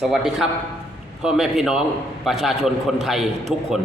สวัสดีครับ พ่อแม่พี่น้องประชาชนคนไทยทุกคน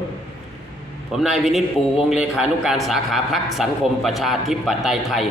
ผมนายวินิตปูวงเลขานุการสาขาพักสังคมประชาธิปไตยไทย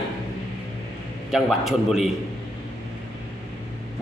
จังหวัดชนบุรี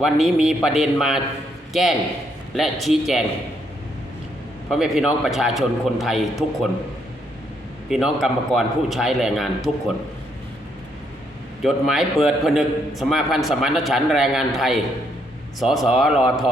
วันนี้มีประเด็นมาแจ้งและชี้แจงพ่อแม่พี่น้องประชาชนคนไทยทุกคน พี่น้องกรรมกรผู้ใช้แรงงานทุกคน จดหมายเปิดผนึกสมาพันธ์สมานฉันแรงงานไทย สสรท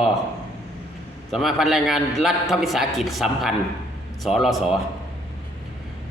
สมาพันธ์แรงงานรัฐวิสาหกิจสัมพันธ์ สรส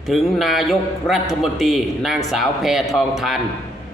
ถึงนายกรัฐมนตรี นางสาวแพทองทาน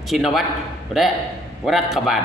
ชินวัตรและรัฐบาล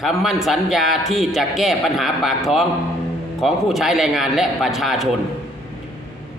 คำมั่นสัญญาที่จะแก้ปัญหาปากท้องของผู้ใช้แรงงานและประชาชน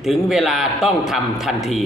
ถึงเวลาต้องทำทันที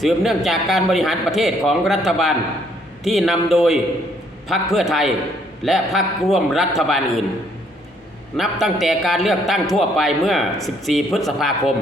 สืบเนื่องจากการบริหารประเทศของรัฐบาล ที่นำโดยพรรคเพื่อไทยและพรรคร่วมรัฐบาลอื่น นับตั้งแต่การเลือกตั้งทั่วไปเมื่อ 14 พฤษภาคม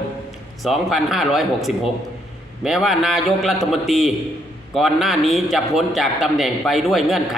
2566 แม้ว่านายกรัฐมนตรีก่อนหน้านี้จะพ้นจากตำแหน่งไปด้วยเงื่อนไข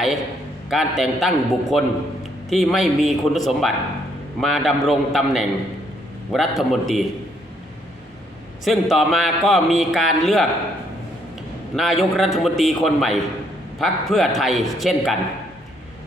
การแต่งตั้งบุคคลที่ไม่มีคุณสมบัติมาดำรงตำแหน่งรัฐมนตรี ซึ่งต่อมาก็มีการเลือกนายกรัฐมนตรีคนใหม่ พักเพื่อไทยเช่นกัน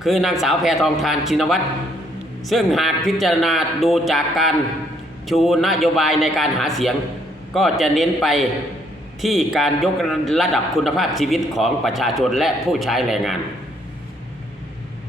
คือนางสาวแพทองทานชินวัตรซึ่งหากพิจารณาดูจากการชูนโยบายในการหาเสียง ก็จะเน้นไปที่การยกระดับคุณภาพชีวิตของประชาชนและผู้ใช้แรงงาน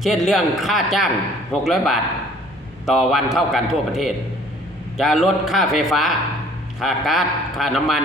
เช่นเรื่องค่าจ้าง 600 บาท ต่อวันเท่ากันทั่วประเทศ จะลดค่าไฟฟ้า ค่าก๊าซค่าน้ำมัน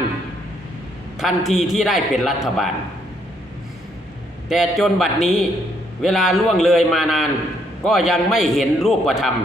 ทันทีที่ได้เป็นรัฐบาล แต่จนบัดนี้เวลาล่วงเลยมานาน ก็ยังไม่เห็นรูปธรรม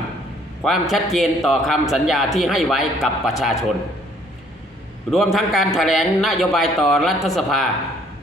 ความชัดเจนต่อคำสัญญาที่ให้ไว้กับประชาชน รวมทั้งการถแถลงนโยบายต่อรัฐสภา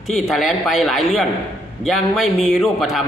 ที่ถแถลงไปหลายเรื่อง ยังไม่มีรูปธรรม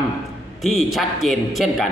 ที่ชัดเจนเช่นกัน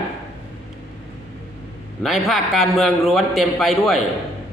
ในภาคการเมืองล้วนเต็มไปด้วย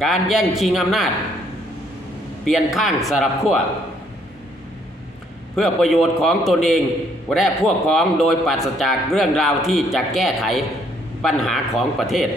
การแย่งชิงอำนาจ เปลี่ยนข้างสลับขั้ว พื่อประโยชน์ของตนเอง และพวกพ้องโดยปราศจากเรื่องราวที่จะแก้ไขปัญหาของประเทศ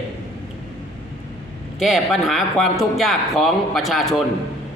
แก้ปัญหาความทุกข์ยากของประชาชน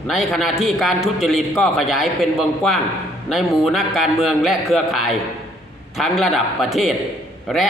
ในขณะที่การทุจริตก็ขยายเป็นวงกว้าง ในหมู่นักการเมืองและเครือข่าย ทั้งระดับประเทศ และ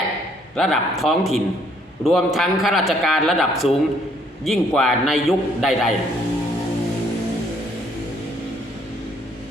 ระดับท้องถิ่น รวมทั้งข้าราชการระดับสูงยิ่งกว่าในยุคใด ๆ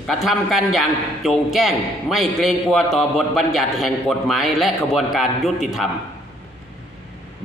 กระทำกันอย่างโจงแจ้งไม่เกรงกลัวต่อบทบัญญัติแห่งกฎหมายและขบวนการยุติธรรม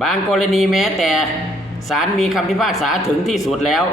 บางกรณีแม้แต่ศาลมีคำพิพากษาถึงที่สุดแล้ว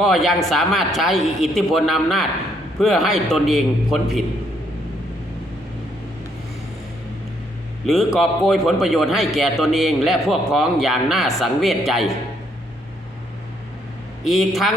ก็ยังสามารถใช้อิทธิพลอำนาจเพื่อให้ตนเองพ้นผิด หรือกอบโกยผลประโยชน์ให้แก่ตนเองและพวกพ้องอย่างน่าสังเวชใจ อีกทั้ง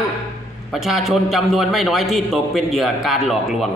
ประชาชนจำนวนไม่น้อยที่ตกเป็นเหยื่อการหลอกลวง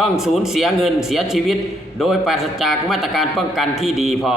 ต้องสูญเสียเงินเสียชีวิต โดยปราศจากมาตรการป้องกันที่ดีพอ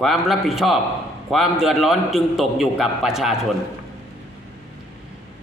ความรับผิดชอบ ความเดือดร้อนจึงตกอยู่กับประชาชน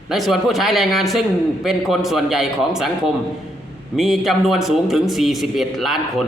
ในส่วนผู้ใช้แรงงานซึ่งเป็นคนส่วนใหญ่ของสังคม มีจำนวนสูงถึง 41 ล้านคน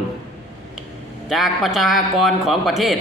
จากประชากรของประเทศ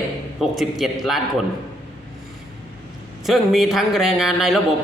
67 ล้านคน ซึ่งมีทั้งแรงงานในระบบ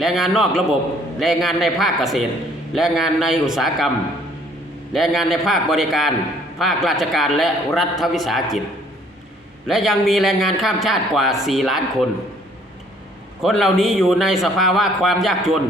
แรงงานนอกระบบ แรงงานในภาคเกษตร แรงงานในอุตสาหกรรม แรงงานในภาคบริการ ภาคราชการและรัฐวิสาหกิจ และยังมีแรงงานข้ามชาติกว่า 4 ล้านคน คนเหล่านี้อยู่ในสภาวะความยากจน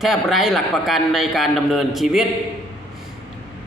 แทบไร้หลักประกันในการดำเนินชีวิต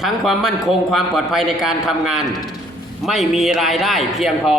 ทั้งความมั่นคงความปลอดภัยในการทำงาน ไม่มีรายได้เพียงพอ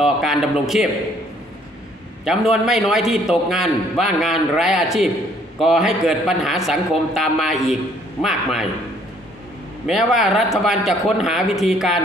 ต่อการดำรงชีพ จำนวนไม่น้อยที่ตกงานว่างงานไร้อาชีพก่อให้เกิดปัญหาสังคมตามมาอีกมากมาย แม้ว่ารัฐบาลจะค้นหาวิธีการ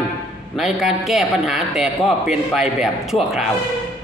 ในการแก้ปัญหาแต่ก็เป็นไปแบบชั่วคราว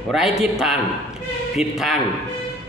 ไร้ทิศทาง ผิดทาง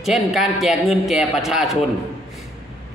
เช่นการแจกเงินแก่ประชาชน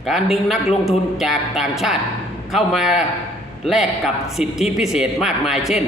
การดึงนักลงทุนจากต่างชาติเข้ามาแลกกับสิทธิพิเศษมากมายเช่น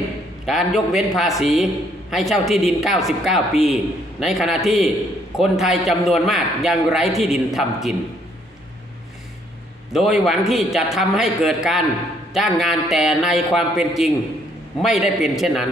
การยกเว้นภาษี ให้เช่าที่ดิน 99 ปี ในขณะที่คนไทยจำนวนมากยังไร้ที่ดินทำกิน โดยหวังที่จะทำให้เกิดการจ้างงานแต่ในความเป็นจริงไม่ได้เป็นเช่นนั้น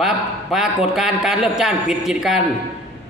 ปราปรากฏการการเลิกจ้างปิดกิจการ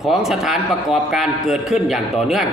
ของสถานประกอบการเกิดขึ้นอย่างต่อเนื่อง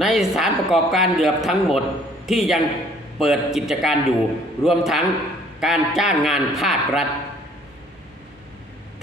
ในสถานประกอบการเกือบทั้งหมดที่ยังเปิดกิจการอยู่ รวมทั้งการจ้างงานภาครัฐ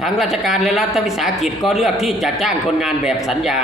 ทั้งราชการและรัฐวิสาหกิจก็เลือกที่จะจ้างคนงานแบบสัญญา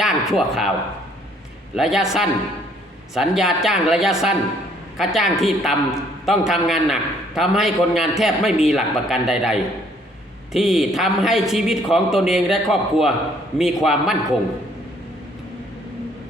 จ้างชั่วคราว ระยะสั้น สัญญาจ้างระยะสั้น ค่าจ้างที่ต่ำต้องทำงานหนักทำให้คนงานแทบไม่มีหลักประกันใด ๆ ที่ทำให้ชีวิตของตนเองและครอบครัวมีความมั่นคง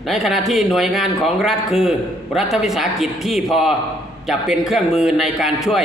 ในขณะที่หน่วยงานของรัฐคือ รัฐวิสาหกิจที่พอจะเป็นเครื่องมือในการช่วย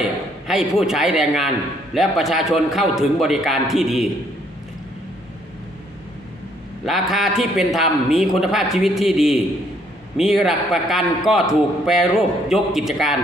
ให้ผู้ใช้แรงงาน และประชาชนเข้าถึงบริการที่ดี ราคาที่เป็นธรรมมีคุณภาพชีวิตที่ดี มีหลักประกันก็ถูกแปรรูปยกกิจการ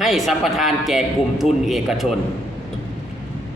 ให้สัมปทานแก่กลุ่มทุนเอกชน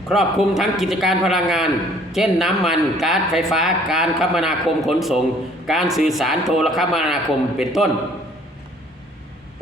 ครอบคลุมทั้งกิจการพลังงาน เช่นน้ำมันก๊าซไฟฟ้า การคมนาคมขนส่ง การสื่อสารโทรคมนาคมเป็นต้น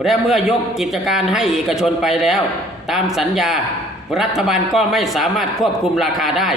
และเมื่อยกกิจการให้เอกชนไปแล้ว ตามสัญญา รัฐบาลก็ไม่สามารถควบคุมราคาได้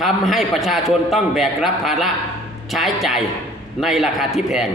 ทำให้ประชาชนต้องแบกรับภาระใช้จ่ายในราคาที่แพง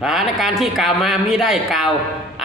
สถานการณ์ที่กล่าวมามิได้กล่าว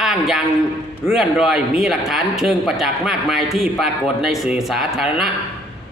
อ้างอย่างเรื่อนรอยมีหลักฐานเชิงประจักษ์มากมายที่ปรากฏในสื่อสาธารณะ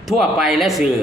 ทั่วไปและสื่อ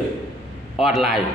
ออนไลน์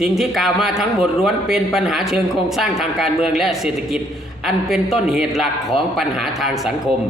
สิ่งที่กล่าวมาทั้งหมดล้วนเป็นปัญหาเชิงโครงสร้างทางการเมืองและเศรษฐกิจ อันเป็นต้นเหตุหลักของปัญหาทางสังคม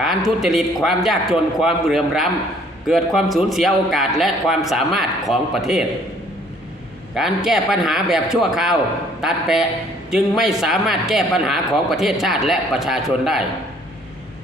การทุจริตความยากจนความเหลื่อมล้ำเกิดความสูญเสียโอกาสและความสามารถของประเทศ การแก้ปัญหาแบบชั่วคราว ตัดแปะจึงไม่สามารถแก้ปัญหาของประเทศชาติและประชาชนได้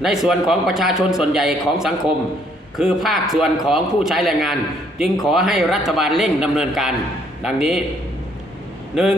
ในส่วนของประชาชนส่วนใหญ่ของสังคม คือภาคส่วนของผู้ใช้แรงงาน จึงขอให้รัฐบาลเร่งดำเนินการ ดังนี้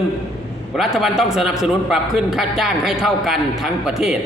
1. รัฐบาลต้องสนับสนุนปรับขึ้นค่าจ้างให้เท่ากันทั้งประเทศ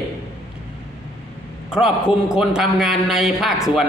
ครอบคลุมคนทำงานในภาคส่วน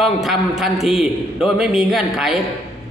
ต้องทำทันทีโดยไม่มีเงื่อนไข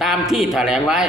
ตามที่แถลงไว้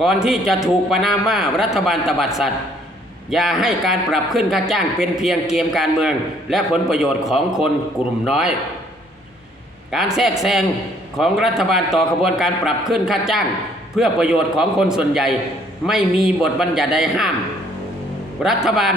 ก่อนที่จะถูกประนามว่ารัฐบาลตบัดสัตว์ อย่าให้การปรับขึ้นค่าจ้างเป็นเพียงเกมการเมือง และผลประโยชน์ของคนกลุ่มน้อย การแทรกแซงของรัฐบาลต่อขบวนการปรับขึ้นค่าจ้าง เพื่อประโยชน์ของคนส่วนใหญ่ไม่มีบทบัญญัติใดห้าม รัฐบาล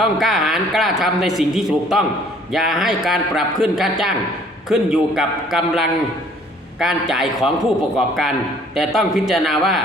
ต้องกล้าหาญกล้าทำในสิ่งที่ถูกต้อง อย่าให้การปรับขึ้นค่าจ้าง ขึ้นอยู่กับกำลังการจ่ายของผู้ประกอบการ แต่ต้องพิจารณาว่า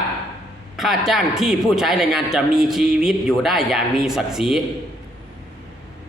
ค่าจ้างที่ผู้ใช้แรงงานจะมีชีวิตอยู่ได้อย่างมีศักดิ์ศรี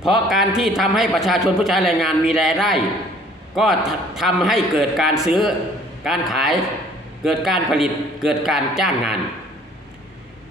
เพราะการที่ทำให้ประชาชนผู้ใช้แรงงานมีรายได้ ก็ทำให้เกิดการซื้อการขาย เกิดการผลิต เกิดการจ้างงาน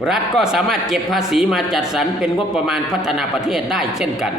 รัฐก็สามารถเก็บภาษีมาจัดสรรเป็นงบประมาณพัฒนาประเทศได้เช่นกัน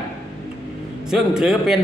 ซึ่งถือเป็น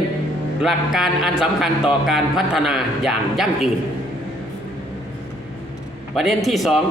หลักการอันสำคัญต่อการพัฒนาอย่างยั่งยืน ประเด็นที่สอง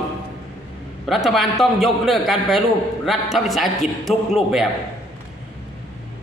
รัฐบาลต้องยกเลิกการแปรรูปรัฐวิสาหกิจทุกรูปแบบ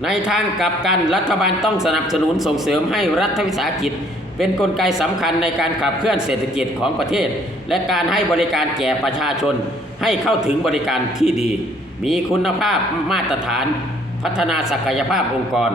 ในทางกลับกันรัฐบาลต้องสนับสนุนส่งเสริมให้รัฐวิสาหกิจเป็นนกลไกสำคัญในการขับเคลื่อนเศรษฐกิจของประเทศ และการให้บริการแก่ประชาชน ให้เข้าถึงบริการที่ดี มีคุณภาพมาตรฐาน พัฒนาศักยภาพองค์กร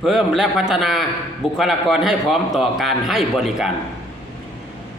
เพิ่มและพัฒนาบุคลากรให้พร้อมต่อการให้บริการ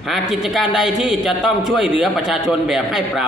หากกิจการใดที่จะต้องช่วยเหลือประชาชนแบบให้เปล่า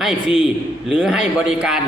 ให้ฟรีหรือให้บริการ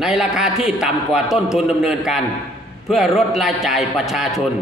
ในราคาที่ต่ำกว่าต้นทุนดำเนินการ เพื่อลดรายจ่ายประชาชน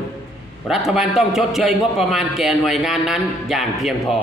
รัฐบาลต้องชดเชยงบประมาณแก่หน่วยงานนั้นอย่างเพียงพอ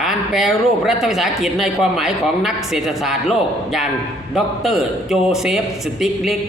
การแปรรูปรัฐวิสาหกิจในความหมายของนักเศรษฐศาสตร์โลกอย่างดรโจเซฟสติกลิก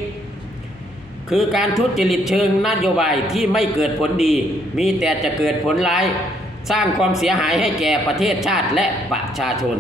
คือการทุจริตเชิงนโยบายที่ไม่เกิดผลดี มีแต่จะเกิดผลร้าย สร้างความเสียหายให้แก่ประเทศชาติและประชาชน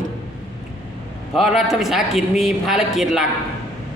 เพราะรัฐวิสาหกิจมีภารกิจหลัก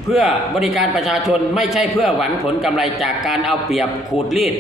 เพื่อบริการประชาชนไม่ใช่เพื่อหวังผลกำไรจากการเอาเปรียบขูดรีด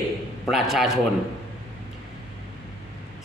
ประชาชน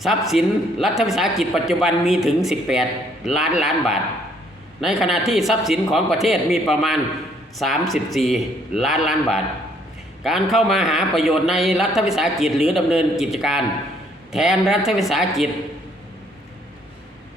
ทรัพย์สินรัฐวิสาหกิจปัจจุบันมีถึง 18 ล้านล้านบาท ในขณะที่ทรัพย์สินของประเทศมีประมาณ 34 ล้านล้านบาท การเข้ามาหาประโยชน์ในรัฐวิสาหกิจหรือดำเนินกิจการ แทนรัฐวิสาหกิจ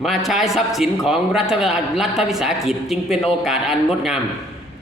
มาใช้ทรัพย์สินของรัฐรัฐวิสาหกิจจึงเป็นโอกาสอันงดงาม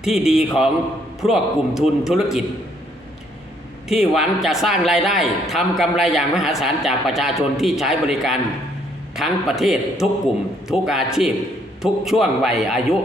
ที่ดีของพวกกลุ่มทุนธุรกิจ ที่หวังจะสร้างรายได้ทำกำไรอย่างมหาศาลจากประชาชนที่ใช้บริการ ทั้งประเทศทุกกลุ่ม ทุกอาชีพ ทุกช่วงวัยอายุ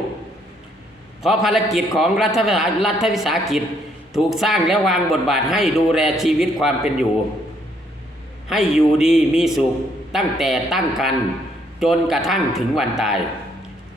เพราะภารกิจของรัฐวิสารัฐวิสาหกิจถูกสร้างและวางบทบาทให้ดูแลชีวิตความเป็นอยู่ ให้อยู่ดีมีสุขตั้งแต่ตั้งครรภ์จนกระทั่งถึงวันตาย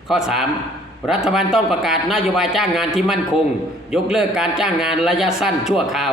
ข้อ 3. รัฐบาลต้องประกาศนโยบายจ้างงานที่มั่นคง ยกเลิกการจ้างงานระยะสั้นชั่วคราว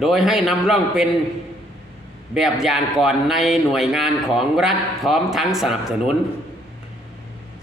โดยให้นำร่องเป็นแบบอย่างก่อนในหน่วยงานของรัฐพร้อมทั้งสนับสนุน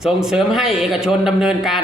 ส่งเสริมให้เอกชนดำเนินการ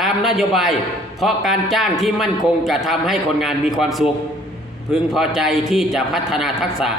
ตามนโยบาย เพราะการจ้างที่มั่นคงจะทำให้คนงานมีความสุข พึงพอใจที่จะพัฒนาทักษะ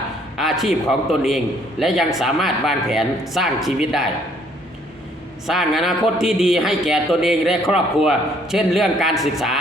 อาชีพของตนเอง และยังสามารถวางแผนสร้างชีวิตได้ สร้างอนาคตที่ดีให้แก่ตนเองและครอบครัว เช่นเรื่องการศึกษา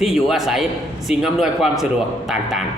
ที่อยู่อาศัยสิ่งอำนวยความสะดวกต่าง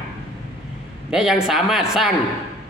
ๆ และยังสามารถสร้าง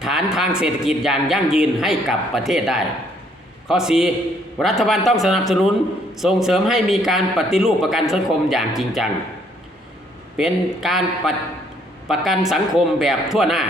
ฐานทางเศรษฐกิจอย่างยั่งยืนให้กับประเทศได้ ข้อ 4. รัฐบาลต้องสนับสนุนส่งเสริมให้มีการปฏิรูปประกันสังคมอย่างจริงจัง เป็นการปประกันสังคมแบบทั่วหน้า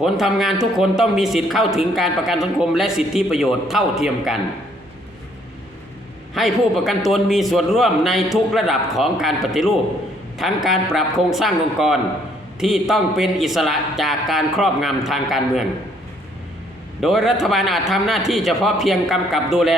คนทำงานทุกคนต้องมีสิทธิ์เข้าถึงการประกันสังคมและสิทธิประโยชน์เท่าเทียมกัน ให้ผู้ประกันตนมีส่วนร่วมในทุกระดับของการปฏิรูป ทั้งการปรับโครงสร้างองค์กรที่ต้องเป็นอิสระจากการครอบงำทางการเมือง โดยรัฐบาลอาจทำหน้าที่เฉพาะเพียงกำกับดูแล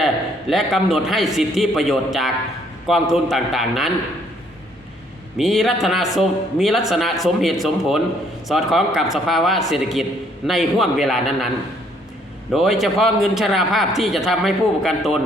และกำหนดให้สิทธิประโยชน์จากกองทุนต่างๆนั้น มีลักษณะสมมีลักษณะสมเหตุสมผล สอดคล้องกับสภาวะเศรษฐกิจในห่วงเวลานั้นๆ โดยเฉพาะเงินชราภาพที่จะทำให้ผู้ประกันตน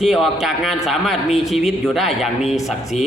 ที่ออกจากงานสามารถมีชีวิตอยู่ได้อย่างมีศักดิ์ศรี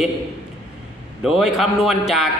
โดยคำนวณจาก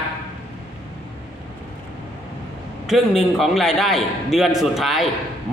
ครึ่งหนึ่งของรายได้เดือนสุดท้าย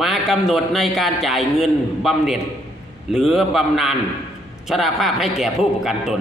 มากำหนดในการจ่ายเงินบำเหน็จ หรือบำนาญชราภาพให้แก่ผู้ประกันตน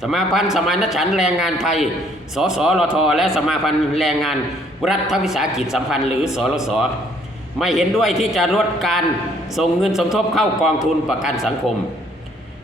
สมาพันธ์สมานฉันแรงงานไทย สสรทและสมาพันธ์แรงงานรัฐวิสาหกิจสัมพันธ์หรือสรส ไม่เห็นด้วยที่จะลดการส่งเงินสมทบเข้ากองทุนประกันสังคม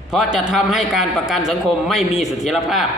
เพราะจะทำให้การประกันสังคมไม่มีเสถียรภาพ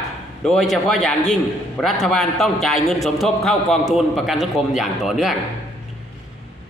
โดยเฉพาะอย่างยิ่งรัฐบาลต้องจ่ายเงินสมทบเข้ากองทุนประกันสังคมอย่างต่อเนื่อง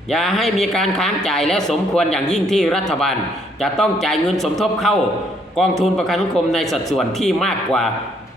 อย่าให้มีการค้างจ่ายและสมควรอย่างยิ่งที่รัฐบาลจะต้องจ่ายเงินสมทบเข้ากองทุนประกันสังคมในสัดส่วนที่มากกว่า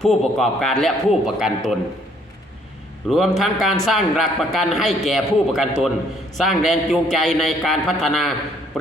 ผู้ประกอบการและผู้ประกันตน รวมทั้งการสร้างหลักประกันให้แก่ผู้ประกันตน สร้างแรงจูงใจในการพัฒนา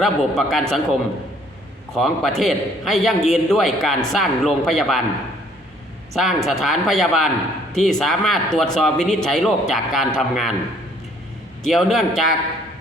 ระบบประกันสังคมของประเทศให้ยั่งยืนด้วยการสร้างโรงพยาบาล สร้างสถานพยาบาลที่สามารถตรวจสอบวินิจฉัยโรคจากการทำงาน เกี่ยวเนื่องจาก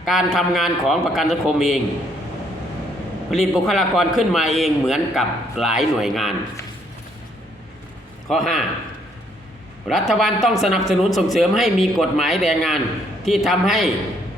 การทำงานของประกันสังคมเอง ผลิตบุคลากรขึ้นมาเองเหมือนกับหลายหน่วยงาน ข้อ 5 รัฐบาลต้องสนับสนุนส่งเสริมให้มีกฎหมายแรงงาน ที่ทำให้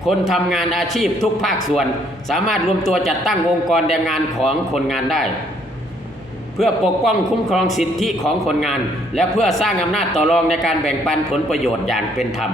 คนทำงานอาชีพทุกภาคส่วน สามารถรวมตัวจัดตั้งองค์กรแรงงานของคนงานได้ เพื่อปกป้องคุ้มครองสิทธิของคนงาน และเพื่อสร้างอำนาจต่อรองในการแบ่งปันผลประโยชน์อย่างเป็นธรรม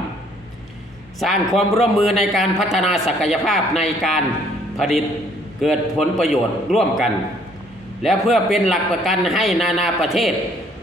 สร้างความร่วมมือในการพัฒนาศักยภาพในการผลิตเกิดผลประโยชน์ร่วมกัน และเพื่อเป็นหลักประกันให้นานาประเทศ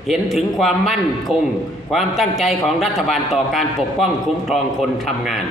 เห็นถึงความมั่นคง ความตั้งใจของรัฐบาลต่อการปกป้องคุ้มครองคนทำงาน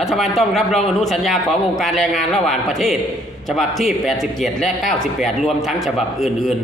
รัฐบาลต้องรับรองอนุสัญญาขององค์การแรงงานระหว่างประเทศ ฉบับที่ 87 และ 98 รวมทั้งฉบับอื่น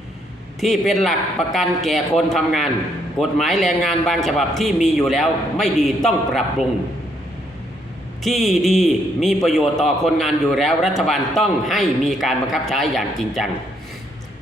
ๆ ที่เป็นหลักประกันแก่คนทำงาน กฎหมายแรงงานบางฉบับที่มีอยู่แล้วไม่ดีต้องปรับปรุงที่ดีมีประโยชน์ต่อคนงานอยู่แล้ว รัฐบาลต้องให้มีการบังคับใช้อย่างจริงจัง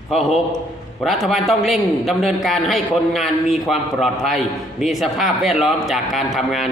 ข้อ 6 รัฐบาลต้องเร่งดำเนินการให้คนงานมีความปลอดภัย มีสภาพแวดล้อมจากการทำงาน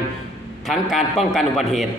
ทั้งการป้องกันอุบัติเหตุ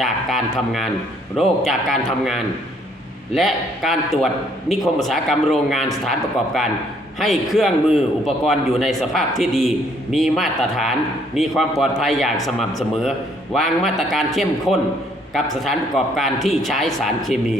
จากการทำงาน โรคจากการทำงาน และการตรวจนิคมอุตสาหกรรมโรงงานสถานประกอบการ ให้เครื่องมืออุปกรณ์อยู่ในสภาพที่ดี มีมาตรฐาน มีความปลอดภัยอย่างสม่ำเสมอ วางมาตรการเข้มข้นกับสถานประกอบการที่ใช้สารเคมี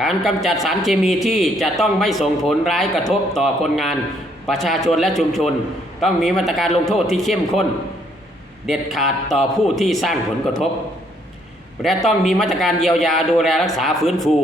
การกำจัดสารเคมีที่จะต้องไม่ส่งผลร้ายกระทบต่อคนงาน ประชาชนและชุมชน ต้องมีมาตรการลงโทษที่เข้มข้น เด็ดขาดต่อผู้ที่สร้างผลกระทบ และต้องมีมาตรการเยียวยาดูแลรักษาฟื้นฟู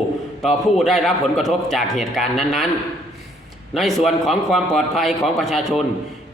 ต่อผู้ได้รับผลกระทบจากเหตุการณ์นั้นๆ ในส่วนของความปลอดภัยของประชาชน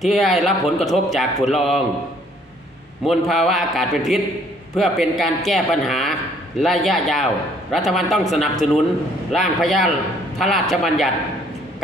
ที่ได้รับผลกระทบจากฝุ่นละอองมลภาวะอากาศเป็นพิษ เพื่อเป็นการแก้ปัญหาระยะยาว รัฐบาลต้องสนับสนุนร่างพยาพระราชบัญญัติ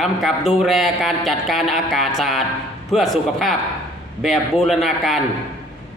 กำกับดูแลการจัดการอากาศสะอาดเพื่อสุขภาพแบบบูรณาการ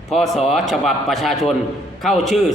พศฉบับประชาชนเข้าชื่อ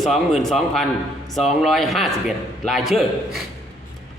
22,251 รายชื่อ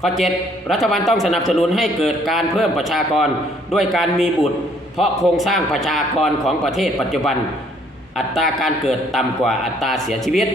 ข้อ 7 รัฐบาลต้องสนับสนุนให้เกิดการเพิ่มประชากรด้วยการมีบุตร เพราะโครงสร้างประชากรของประเทศปัจจุบัน อัตราการเกิดต่ำกว่าอัตราเสียชีวิต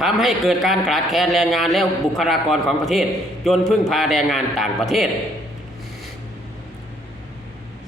ทำให้เกิดการขาดแคลนแรงงานและบุคลากรของประเทศ จนพึ่งพาแรงงานต่างประเทศ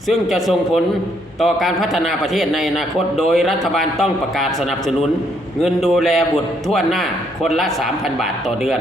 ซึ่งจะส่งผลต่อการพัฒนาประเทศในอนาคต โดยรัฐบาลต้องประกาศสนับสนุน เงินดูแลบุตรทั่วหน้าคนละ 3,000 บาทต่อเดือน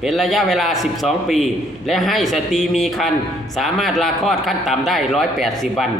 เป็นระยะเวลา 12 ปี และให้สตรีมีครรภ์สามารถลาคลอดขั้นต่ำได้ 180 วัน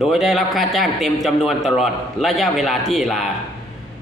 โดยได้รับค่าจ้างเต็มจำนวนตลอดระยะเวลาที่ลา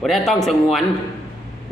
และต้องสงวน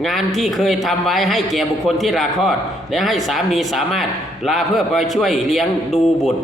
งานที่เคยทำไว้ให้แก่บุคคลที่ลาคลอด และให้สามีสามารถลาเพื่อไปช่วยเลี้ยงดูบุตร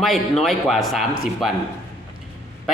ไม่น้อยกว่า 30 วัน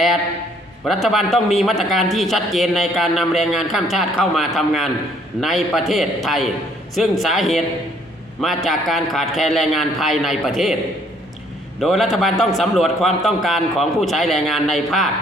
8. รัฐบาลต้องมีมาตรการที่ชัดเจนในการนำแรงงานข้ามชาติเข้ามาทำงานในประเทศไทย ซึ่งสาเหตุมาจากการขาดแคลนแรงงานภายในประเทศ โดยรัฐบาลต้องสำรวจความต้องการของผู้ใช้แรงงานในภาค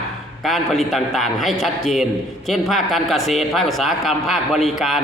การผลิตต่างๆ ให้ชัดเจน เช่น ภาคการเกษตร ภาคอุตสาหกรรม ภาคบริการ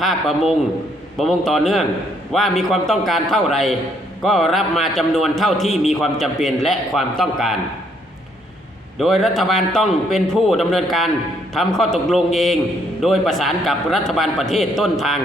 ภาคประมง ประมงต่อเนื่อง ว่ามีความต้องการเท่าไหร่ ก็รับมาจำนวนเท่าที่มีความจำเป็นและความต้องการ โดยรัฐบาลต้องเป็นผู้ดำเนินการทำข้อตกลงเอง โดยประสานกับรัฐบาลประเทศต้นทาง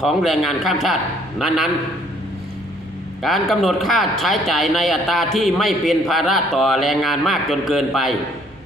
ของแรงงานข้ามชาตินั้นๆการกำหนดค่าใช้จ่ายในอัตราที่ไม่เป็นภาระต่อแรงงานมากจนเกินไป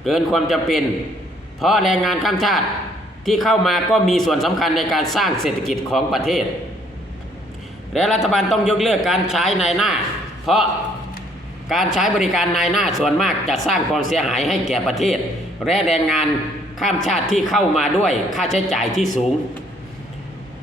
เกินความจำเป็น เพราะแรงงานข้ามชาติที่เข้ามาก็มีส่วนสำคัญในการสร้างเศรษฐกิจของประเทศ และรัฐบาลต้องยกเลิกการใช้นายหน้า เพราะการใช้บริการนายหน้าส่วนมากจะสร้างความเสียหายให้แก่ประเทศ และแรงงานข้ามชาติที่เข้ามาด้วยค่าใช้จ่ายที่สูง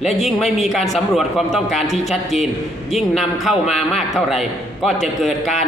และยิ่งไม่มีการสำรวจความต้องการที่ชัดเจนยิ่งนำเข้ามามากเท่าไหร่ ก็จะเกิดการ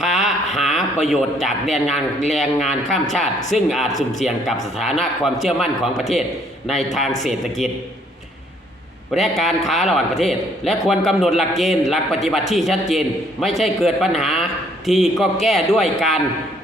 ค้าหาประโยชน์จากแรงงานแรงงานข้ามชาติ ซึ่งอาจสุ่มเสี่ยงกับสถานะความเชื่อมั่นของประเทศในทางเศรษฐกิจ และการค้าระหว่างประเทศ และควรกำหนดหลักเกณฑ์หลักปฏิบัติที่ชัดเจน ไม่ใช่เกิดปัญหาที่ก็แก้ด้วยการ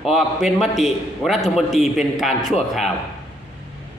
ออกเป็นมติรัฐมนตรีเป็นการชั่วคราว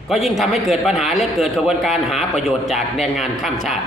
ก็ยิ่งทำให้เกิดปัญหาและเกิดกระบวนการหาประโยชน์จากแรงงานข้ามชาติ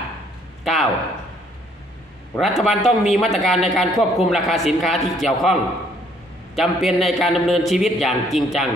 9. รัฐบาลต้องมีมาตรการในการควบคุมราคาสินค้าที่เกี่ยวข้องจำเป็นในการดำเนินชีวิตอย่างจริงจัง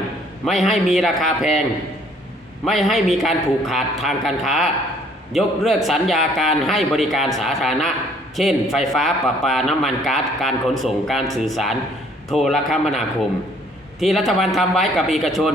ไม่ให้มีราคาแพง ไม่ให้มีการผูกขาดทางการค้า ยกเลิกสัญญาการให้บริการสาธารณะ เช่น ไฟฟ้าประปาน้ำมันก๊าซการขนส่งการสื่อสาร โทรคมนาคม ที่รัฐบาลทำไว้กับเอกชน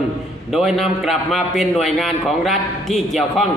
โดยนำกลับมาเป็นหน่วยงานของรัฐที่เกี่ยวข้อง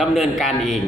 ดำเนินการเอง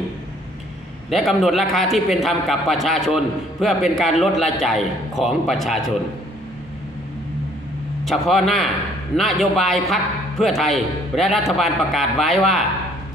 และกำหนดราคาที่เป็นธรรมกับประชาชน เพื่อเป็นการลดรายจ่ายของประชาชน เฉพาะหน้านโยบายพักเพื่อไทยและรัฐบาลประกาศไว้ว่า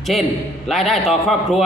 เช่น รายได้ต่อครอบครัว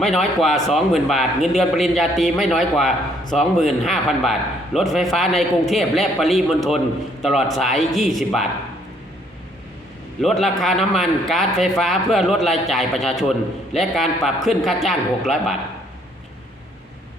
ไม่น้อยกว่า 20,000 บาท เงินเดือนปริญญาตรีไม่น้อยกว่า 25,000 บาท รถไฟฟ้าในกรุงเทพและปริมณฑลตลอดสาย 20 บาท ลดราคาน้ำมันก๊าซไฟฟ้าเพื่อลดรายจ่ายประชาชน และการปรับขึ้นค่าจ้าง 600 บาท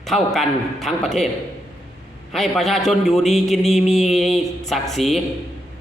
เท่ากันทั้งประเทศ ให้ประชาชนอยู่ดีกินดีมีศักดิ์ศรี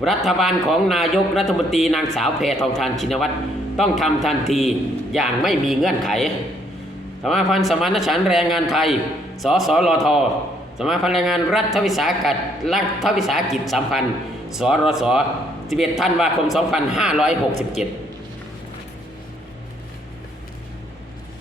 รัฐบาลของนายกรัฐมนตรีนางสาวแพทองทานชินวัตรต้องทำทันทีอย่างไม่มีเงื่อนไข สมาพันธ์สมานฉันแรงงานไทย สสลท สมาพันธ์แรงงานรัฐวิสาหกิจรัฐวิสาหกิจสัมพันธ์ สรส11ธันวาคม 2567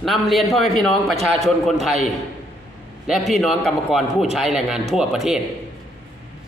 นำเรียนพ่อแม่พี่น้องประชาชนคนไทย และพี่น้องกรรมกรผู้ใช้แรงงานทั่วประเทศ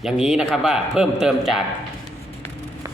อย่างนี้นะครับว่าเพิ่มเติมจาก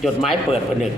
จดหมายเปิดผนึก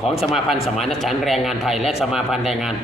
ของสมาพันธ์สมานฉันท์แรงงานไทย และสมาพันธ์แรงงาน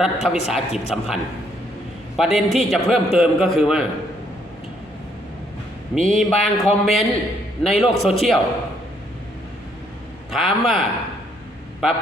รัฐวิสาหกิจสัมพันธ์ ประเด็นที่จะเพิ่มเติมก็คือว่า มีบางคอมเมนต์ในโลกโซเชียล ถามว่าปรับ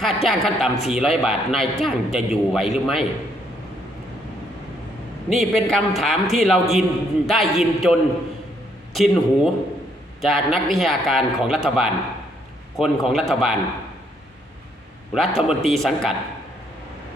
ค่าจ้างขั้นต่ำ400บาท นายจ้างจะอยู่ไหวหรือไม่ นี่เป็นคำถามที่เรายินได้ยินจนชินหูจากนักวิชาการของรัฐบาล คนของรัฐบาล รัฐมนตรีสังกัด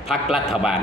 พรรครัฐบาล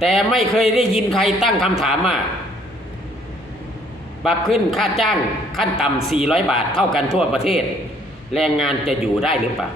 แต่ไม่เคยได้ยินใครตั้งคำถามว่าปรับขึ้นค่าจ้างขั้นต่ำ400 บาทเท่ากันทั่วประเทศ แรงงานจะอยู่ได้หรือเปล่า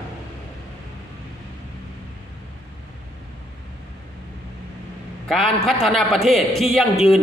การพัฒนาประเทศที่ยั่งยืน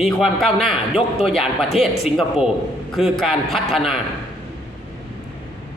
มีความก้าวหน้ายกตัวอย่างประเทศสิงคโปร์คือการพัฒนา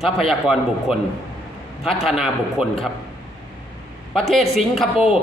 ทรัพยากรบุคคล พัฒนาบุคคลครับ ประเทศสิงคโปร์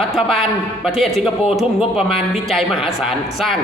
รัฐบาลประเทศสิงคโปร์ทุ่มงบประมาณวิจัยมหาศาลสร้าง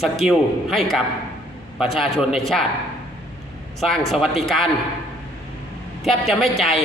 สกิลให้กับ ประชาชนในชาติ สร้างสวัสดิการ แทบจะไม่จ่าย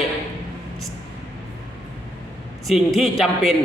สิ่งที่จำเป็น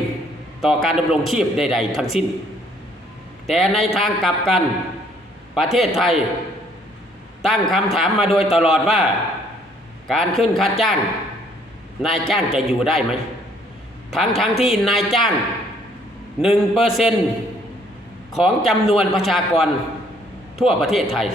ต่อการดำรงชีพใด ๆ ทั้งสิ้น แต่ในทางกลับกันประเทศไทย ตั้งคำถามมาโดยตลอดว่า การขึ้นค่าจ้าง นายจ้างจะอยู่ได้ไหมทั้งทั้งที่นายจ้างหนึ่งเปอร์เซนของจำนวนประชากร ทั่วประเทศไทย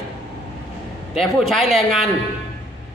แต่ผู้ใช้แรงงาน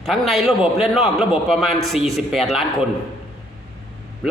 ทั้งในระบบและนอกระบบประมาณ 48 ล้านคน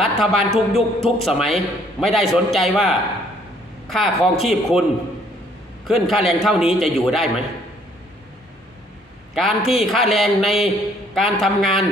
รัฐบาลทุกยุคทุกสมัยไม่ได้สนใจว่าค่าครองชีพคุณ ขึ้นค่าแรงเท่านี้จะอยู่ได้ไหม การที่ค่าแรงในการทำงาน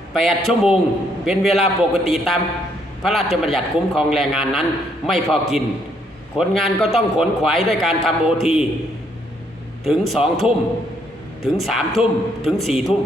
8 ชั่วโมง เป็นเวลาปกติตามพระราชบัญญัติคุ้มครองแรงงานนั้นไม่พอกิน คนงานก็ต้องขนขวายด้วยการทำโอที ถึงสองทุ่มถึงสามทุ่มถึงสี่ทุ่ม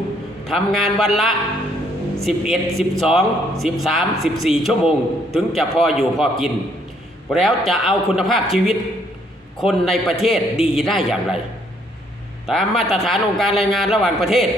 ทำงานวันละ 11 12 13 14 ชั่วโมง ถึงจะพออยู่พอกิน แล้วจะเอาคุณภาพชีวิต คนในประเทศดีได้อย่างไร ตามมาตรฐานองค์การแรงงานระหว่างประเทศ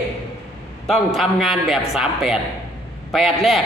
ต้องทำงานแบบ 38 8 แรก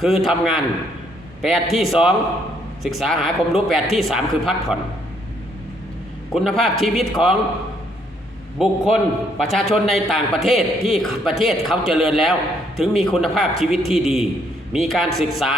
คือทำงาน 8 ที่ 2 ศึกษาหาความรู้ 8 ที่ 3 คือพักผ่อน คุณภาพชีวิตของบุคคลประชาชนในต่างประเทศที่ประเทศเขาเจริญแล้ว ถึงมีคุณภาพชีวิตที่ดี มีการศึกษา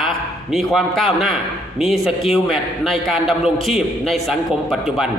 มีความก้าวหน้า มีสกิลแมทในการดำรงชีพในสังคมปัจจุบัน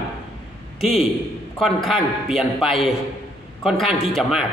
ที่ค่อนข้างเปลี่ยนไปค่อนข้างที่จะมาก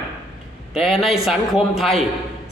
แต่ในสังคมไทย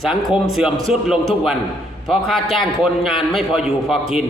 สังคมเสื่อมสุดลงทุกวัน เพราะค่าจ้างคนงานไม่พออยู่พอกิน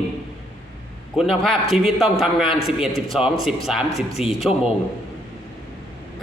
คุณภาพชีวิตต้องทำงาน 11 12 13 14 ชั่วโมง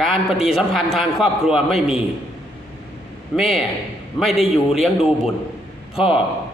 การปฏิสัมพันธ์ทางครอบครัวไม่มี แม่ไม่ได้อยู่เลี้ยงดูบุตร พ่อ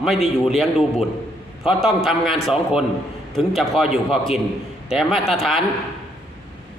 ไม่ได้อยู่เลี้ยงดูบุตร เพราะต้องทำงานสองคนถึงจะพออยู่พอกิน แต่มาตรฐาน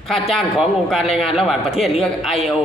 ค่าจ้างขององค์การแรงงานระหว่างประเทศเรียก ILO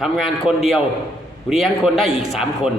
ทำงานคนเดียวเลี้ยงคนได้อีกสามคน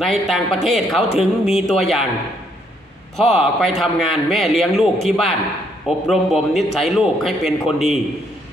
ในต่างประเทศเขาถึงมีตัวอย่าง พ่อไปทำงานแม่เลี้ยงลูกที่บ้าน อบรมบ่มนิสัยลูกให้เป็นคนดี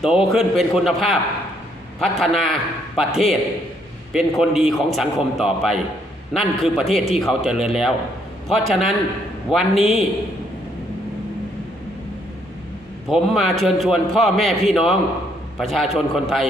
โตขึ้นเป็นคุณภาพ พัฒนาประเทศ เป็นคนดีของสังคมต่อไป นั่นคือประเทศที่เขาเจริญแล้ว เพราะฉะนั้นวันนี้ ผมมาเชิญชวนพ่อแม่พี่น้องประชาชนคนไทย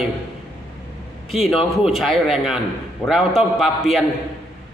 พี่น้องผู้ใช้แรงงาน เราต้องปรับเปลี่ยน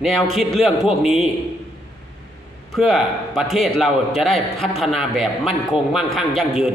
แนวคิดเรื่องพวกนี้ เพื่อประเทศเราจะได้พัฒนาแบบมั่นคงมั่งคั่งยั่งยืน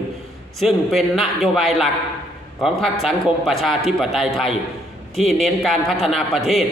ซึ่งเป็นนโยบายหลักของพรรคสังคมประชาธิปไตยไทย ที่เน้นการพัฒนาประเทศ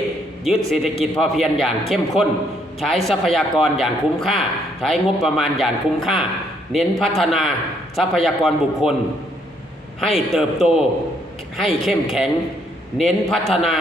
ยึดเศรษฐกิจพอเพียงอย่างเข้มข้น ใช้ทรัพยากรอย่างคุ้มค่า ใช้งบประมาณอย่างคุ้มค่า เน้นพัฒนาทรัพยากรบุคคล ให้เติบโตให้เข้มแข็ง เน้นพัฒนา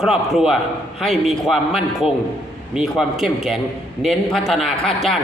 ครอบครัวให้มีความมั่นคง มีความเข้มแข็ง เน้นพัฒนาค่าจ้าง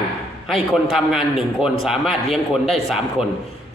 ให้คนทำงานหนึ่งคนสามารถเลี้ยงคนได้สามคน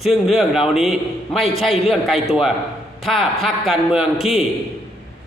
ซึ่งเรื่องเหล่านี้ไม่ใช่เรื่องไกลตัว ถ้าพรรคการเมืองที่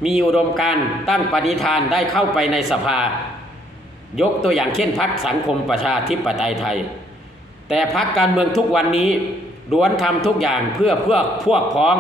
มีอุดมการตั้งปณิธานได้เข้าไปในสภา ยกตัวอย่างเช่นพรรคสังคมประชาธิปไตยไทย แต่พรรคการเมืองทุกวันนี้ล้วนทำทุกอย่างเพื่อเพื่อพวกพ้อง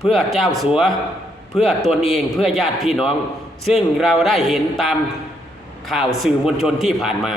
เพื่อเจ้าสัว เพื่อตนเองเพื่อญาติพี่น้อง ซึ่งเราได้เห็นตาม ข่าวสื่อมวลชนที่ผ่านมา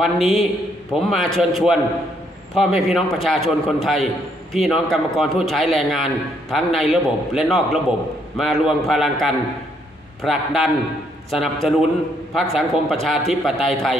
วันนี้ผมมาเชิญชวน พ่อแม่พี่น้องประชาชนคนไทย พี่น้องกรรมกรผู้ใช้แรงงาน ทั้งในระบบและนอกระบบ มารวมพลังกัน ผลักดัน สนับสนุนพรรคสังคมประชาธิปไตยไทย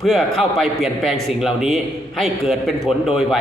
เพื่อเข้าไปเปลี่ยนแปลงสิ่งเหล่านี้ให้เกิดเป็นผลโดยไว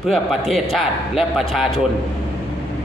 เพื่อประเทศชาติและประชาชน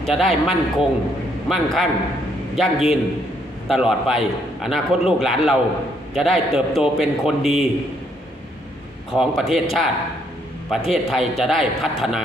จะได้มั่นคง มั่งคั่ง ยั่งยืน ตลอดไป อนาคตลูกหลานเราจะได้เติบโตเป็นคนดีของประเทศชาติ ประเทศไทยจะได้พัฒนา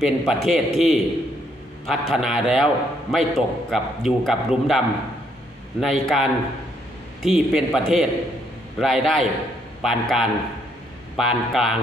เป็นประเทศที่พัฒนาแล้วไม่ตกกับอยู่กับหลุมดำในการที่เป็นประเทศรายได้ปานกลางปานกลาง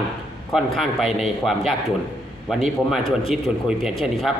ค่อนข้างไปในความยากจน วันนี้ผมมาชวนคิดชวนคุยเพียงแค่นี้ครับ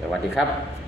สวัสดีครับ